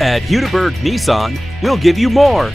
At Hudiburg Nissan, we'll give you more.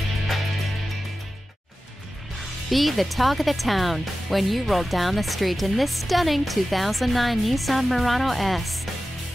Be the talk of the town when you roll down the street in this stunning 2009 Nissan Murano S.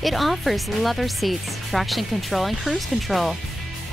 It offers leather seats, traction control, and cruise control.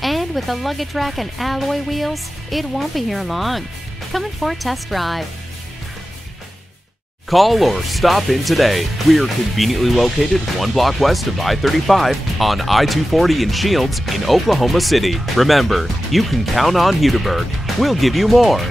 And with a luggage rack and alloy wheels, it won't be here long. Come in for a test drive. Call or stop in today. We are conveniently located one block west of I 35 on I 240 in Shields in Oklahoma City. Remember, you can count on Hudiburg. We'll give you more.